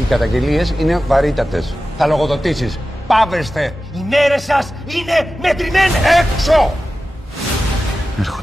Οι καταγγελίες είναι βαρύτατες. Θα λογοδοτήσεις. Πάβεστε. Οι μέρες σας είναι μετρημένες Έξω! Έρχονται.